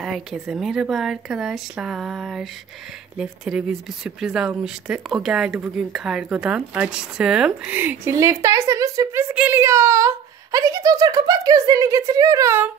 Herkese merhaba arkadaşlar. Lefter'e biz bir sürpriz almıştık. O geldi bugün kargodan. Açtım. Şimdi Lefter sana sürpriz geliyor. Hadi git otur kapat gözlerini getiriyorum.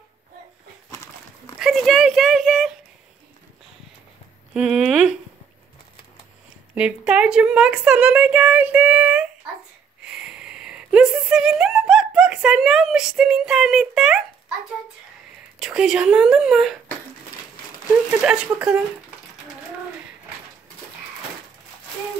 Hadi gel gel gel. Hmm. Lefter'cim bak sana ne geldi. Aç, Nasıl sevindin mi? Bak bak sen ne almıştın internetten? aç, aç. Çok heyecanlandın mı? Hı, hadi aç bakalım.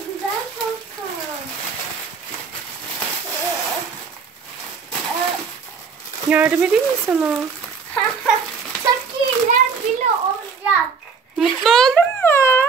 Güzel. Yardım edeyim mi sana? Çok iyiler bile olacak. Mutlu oldun mu?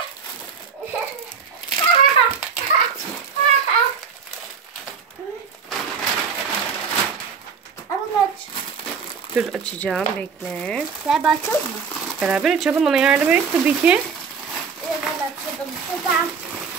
Ama aç. Dur açacağım bekle. Sen başladın mı? Beraber açalım ona yardım et tabii ki. Evet, Ben açalım. Buradan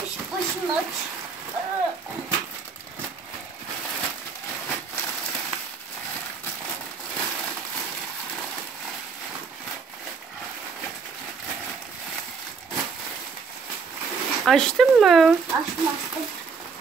iş başını aç. Açtın mı? Açmazdım.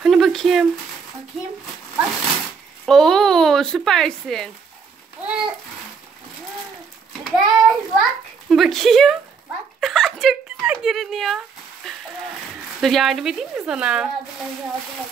Hani bakayım. Bakayım. Bak. Oo süpersin. Güzel bak. Bakayım. Bak. Çok güzel görünüyor. Dur yardım edeyim mi sana? Yardım et, yardım et.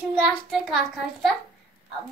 Şimdi açtık arkadaşlar.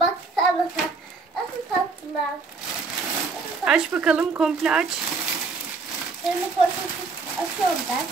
Bak sana tat. Nasıl tatlılar. Aç bakalım komple aç. Şimdi poşeti açıyorum ben.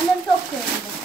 Annem çok kırıldı.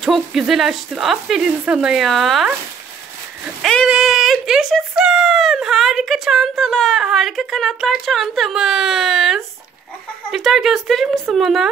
Çok güzel açtın. Aferin sana ya. Evet yaşasın. Harika çantalar. Harika kanatlar çantamız. Lifter gösterir misin bana?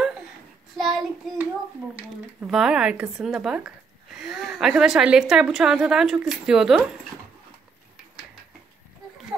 Şlalikleri yok mu bunun? Var arkasında bak. Arkadaşlar Lefter bu çantadan çok istiyordu.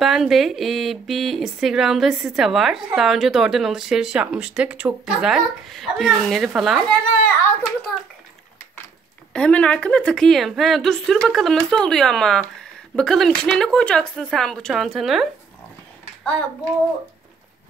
Ben de e, bir Instagram'da site var. Daha önce de oradan alışveriş yapmıştık. Çok güzel ürünleri falan. Arkamı tak. Hemen arkana takayım. He, dur sür bakalım nasıl oluyor ama. Bakalım içine ne koyacaksın sen bu çantanın? Ay bu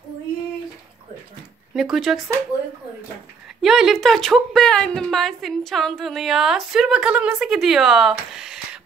boyu koyacağım. Ne koyacaksın? Boyu koyacağım. Ya Lifter çok beğendim ben senin çantanı ya. Sür bakalım nasıl gidiyor.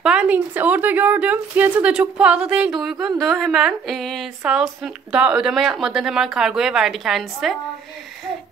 Ben de orada gördüm. Fiyatı da çok pahalı değildi, uygundu. Hemen eee, sağ olsun daha ödeme yapmadan hemen kargoya verdi kendisi.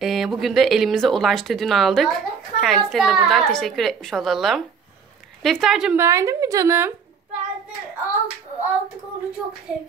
Eee, bugün de elimize ulaştı. Dün aldık. Kendisine de buradan teşekkür etmiş olalım. Lifter'cim beğendin mi canım? Ben de alt, artık onu çok seviyorum.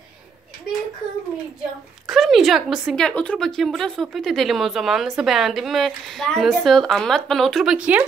Bir kırmayacağım. Kırmayacak mısın? Gel otur bakayım burada sohbet edelim o zaman. Nasıl beğendin mi? Beğendim. Nasıl? Anlat bana. Otur bakayım.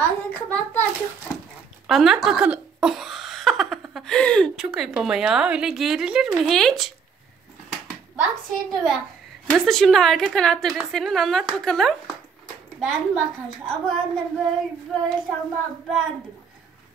Ağzını kapatlar çok. Anlat bakalım. Çok ayıp ama ya. Öyle gerilir mi hiç? Bak seni de ver. Nasıl şimdi harika kanatların senin? Anlat bakalım. Ben bakar ama annem böyle böyle tane bendim.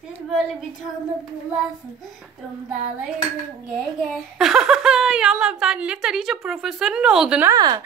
Siz böyle bir tane bularsın. Yorumlarlayın ge ge. Ay Allah'ım sen Lifter iyice profesyonel oldun ha.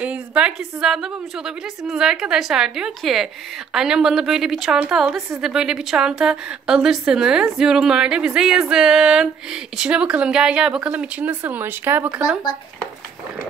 Ee, belki siz anlamamış olabilirsiniz arkadaşlar. Diyor ki annem bana böyle bir çanta aldı. Siz de böyle bir çanta alırsanız yorumlarda bize yazın. İçine bakalım gel gel bakalım için nasılmış. Gel bakalım. Bak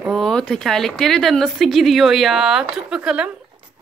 bak. Oo tekerlekleri de nasıl giriyor ya. Tut bakalım.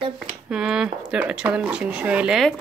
Tıp. Hmm, dur açalım içini şöyle.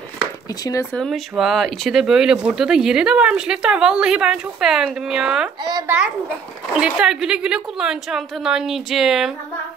İçi nasılmış? Vay içi de böyle. Burada da yeri de varmış Lefter. Vallahi ben çok beğendim ya. Evet ben de. Lefter güle güle kullan çantanı anneciğim. Tamam.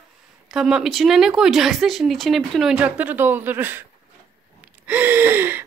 Tamam içine ne koyacaksın? Şimdi içine bütün oyuncakları doldurur.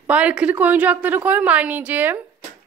Bari kırık oyuncakları koyma anneciğim.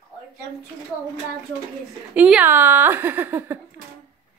Koyacağım çünkü onlar çok geziyor. Ya.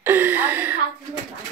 Abi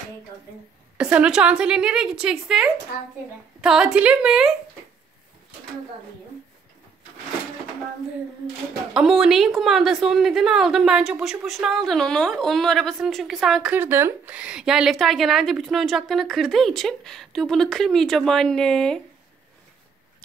şey gördüm. Sen o çantayla nereye gideceksin? Tatile. Tatile mi? Şunu da alayım. Ama o neyin kumandası? Onu neden aldın? Bence boşu boşuna aldın onu. Onun arabasını çünkü sen kırdın. Yani Lefter genelde bütün oyuncaklarını kırdığı için diyor bunu kırmayacağım anne.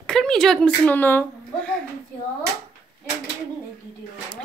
Kırmayacak mısın onu? Bu da gidiyor.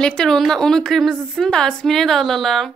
Lefter ondan, onun kırmızısını da Asmin'e de alalım.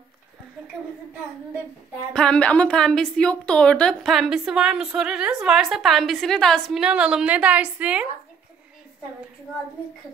Kırmızı pembe pembe. Pembe ama pembesi yoktu orada. Pembesi var mı sorarız. Varsa pembesini de Asmin'e alalım. Ne dersin? Azmi kırmızı istemem çünkü azmi kır.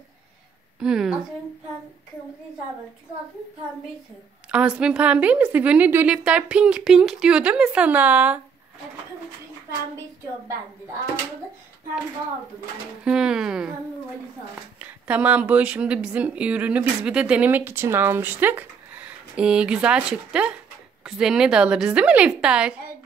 Hmm. Asmin pem kırmızıyı sevmem. Çünkü Asmin pembeyi seviyor. Asmin pembeyi mi seviyor? Ne diyor Lefter? Pink pink diyor değil mi sana? Hep pembe pembe istiyorum ben de. Ağladı pembe aldım yani. Hmm. Pembe valiz aldım. Tamam bu şimdi bizim ürünü biz bir de denemek için almıştık. Ee, güzel çıktı. Kuzenine de alırız değil mi Lefter? Evet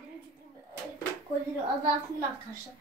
kodunu azalsın arkadaşlar.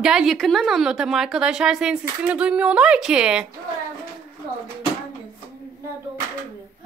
Gel yakından anlat ama arkadaşlar senin sesini duymuyorlar ki.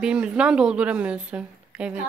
Benim yüzümden dolduramıyorsun. Evet.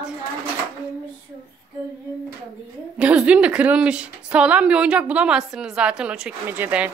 Gözlüğün de kırılmış. Sağlam bir oyuncak bulamazsınız zaten o çekmecede.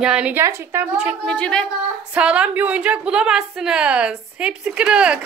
Yani gerçekten bu çekmecede sağlam bir oyuncak bulamazsınız. Hepsi kırık.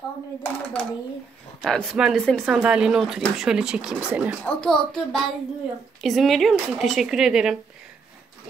Tam ödümü de alayım. Yani ben de senin sandalyene oturayım. Şöyle çekeyim seni. Otur otur ben izliyorum. İzin veriyor musun? Teşekkür ederim.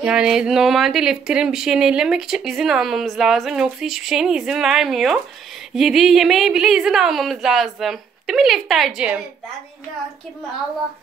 Yani normalde Lefter'in bir şeyini ellemek için izin almamız lazım. Yoksa hiçbir şeyine izin vermiyor. Yediği yemeğe bile izin almamız lazım. Değil mi Lefter'ciğim? Evet ben izin Allah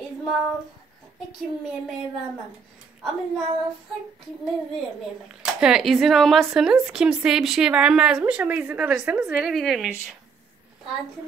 izin al kim yemeği vermem. Ama izin alırsa kime veririm yemek. Ha, izin almazsanız kimseye bir şey vermezmiş ama izin alırsanız verebilirmiş. Santim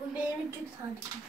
bu benim küçük santim.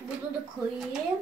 Bunu da koyayım.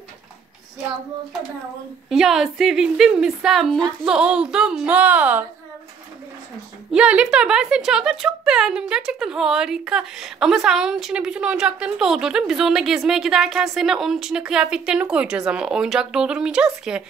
Siyah olsa ben onu Ya sevindin mi sen? Mutlu oldun mu? Ya Lefter ben senin çantanı çok beğendim. Gerçekten harika. Ama sen onun içine bütün oyuncaklarını doldurdun. Biz onunla gezmeye giderken sana onun içine kıyafetlerini koyacağız ama. Oyuncak doldurmayacağız ki.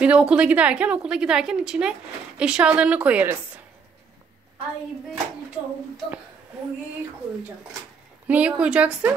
Bir de okula giderken okula giderken içine eşyalarını koyarız. Ay bir çanta koyu koyacağım. Neyi koyacaksın?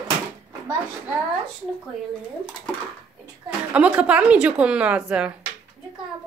Başta şunu koyalım. Üç Ama kapanmayacak onun ağzı. üç kalem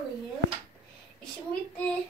alayım. İşim bitti.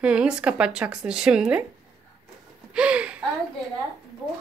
Hı, nasıl kapatacaksın şimdi? Bu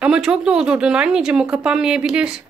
Ama çok doldurdun anneciğim o kapanmayabilir.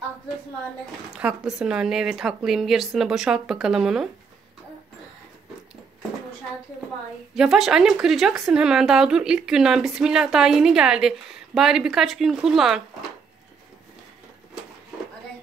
haklısın anne. Haklısın anne evet haklıyım. Yarısını boşalt bakalım onu. Yavaş annem kıracaksın hemen daha dur ilk günden bismillah daha yeni geldi. Bari birkaç gün kullan. Anne.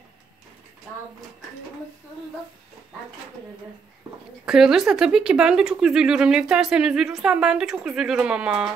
Ya bu kırmızısında ben çok üzülüyorum. Kırılırsa tabii ki ben de çok üzülürüm. Lefter sen üzülürsen ben de çok üzülürüm ama.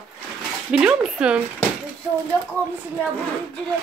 Biliyor musun? Bir oyuncak koymuşum ya bunun içine.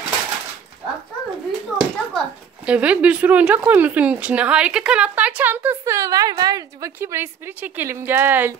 Baksana bir sürü oyuncak var. Evet bir sürü oyuncak koymuşsun içine. Harika kanatlar çantası. Ver ver bakayım resmini çekelim gel.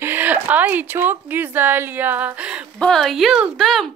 Ay çok güzel ya. Bayıldım.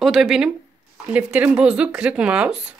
O da benim Lefter'in bozuk kırık mouse.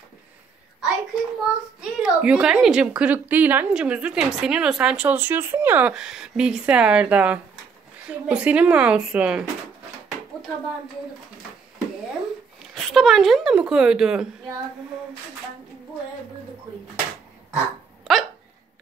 Ay kırmızı değil o. Yok benim. anneciğim kırık değil anneciğim özür dilerim senin o sen çalışıyorsun ya bilgisayarda. Kimin? O senin mouse'un. Bu tabancayı da koyayım. Su tabancanı da mı koydun? Yardım olsun ben bu de koyayım. Ay,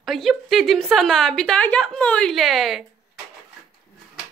ayıp dedim sana bir daha yapma öyle.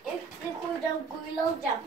Hepsini koyacağım kuyulayacağım.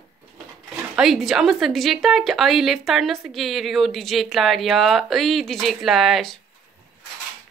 Ay diyece ama sen diyecekler ki ay Lefter nasıl geğiriyor diyecekler ya. Ay diyecekler.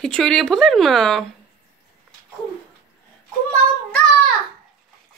Hiç öyle yapılır mı? Kum, kumanda.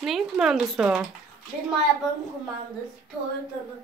Neyin kumandası o? Benim arabanın kumandası. Toyota'nın.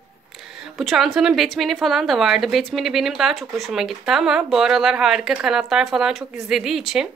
Bu çantanın Batman'i falan da vardı. Batman'i benim daha çok hoşuma gitti ama bu aralar harika kanatlar falan çok izlediği için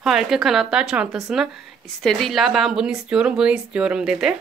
harika kanatlar çantasını istedi. İlla ben bunu istiyorum, bunu istiyorum dedi.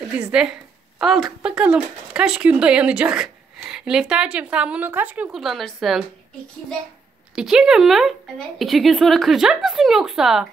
Biz de aldık bakalım kaç gün dayanacak. Lefterciğim sen bunu kaç gün kullanırsın? İkide. İki gün mü? Evet. İki gün sonra kıracak mısın yoksa?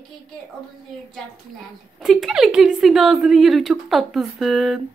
İki iki onu yiyeceğim kilerle. Tekerlekleri senin ağzını yerim çok tatlısın.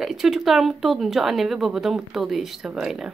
E, Çocuklar mutlu olunca anne ve baba da mutlu oluyor işte böyle.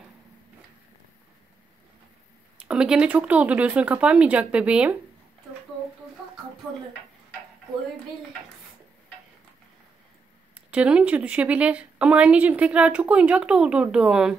Ama gene çok dolduruyorsun kapanmayacak bebeğim. Çok dolduğunda kapanır. Koyabilir. Canımın içi düşebilir. Ama anneciğim tekrar çok oyuncak doldurdun.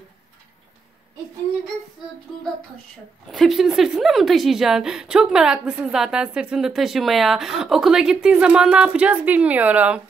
İçini de sırtımda taşı. Hepsini sırtında mı taşıyacaksın? Çok meraklısın zaten sırtında taşımaya. Okula gittiğin zaman ne yapacağız bilmiyorum.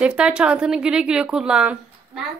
Defter çantanı güle güle kullan. Ben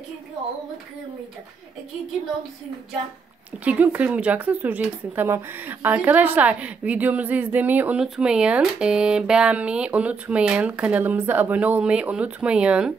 iki gün onu kırmayacağım. İki gün onu süreceğim. İki gün kırmayacaksın süreceksin tamam. Arkadaşlar videomuzu izlemeyi unutmayın. Ee, beğenmeyi unutmayın. Kanalımıza abone olmayı unutmayın.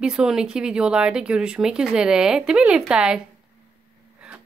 Bir sonraki videolarda görüşmek üzere. Değil mi Lefter?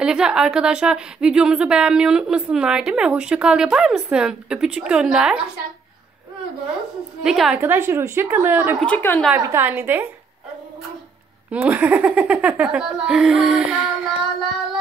Alevler arkadaşlar videomuzu beğenmeyi unutmasınlar değil mi? Hoşça kal yapar mısın? Öpücük gönder. De ki arkadaşlar hoşça kalın. Öpücük gönder bir tane de. La la la la la la.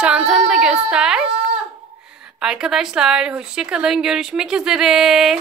Çantanı da göster. Arkadaşlar hoşça kalın. Görüşmek üzere.